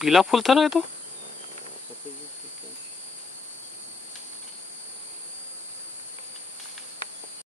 पीला फूल था ना ये तो?